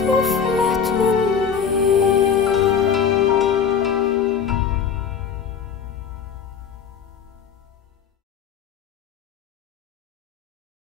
so far.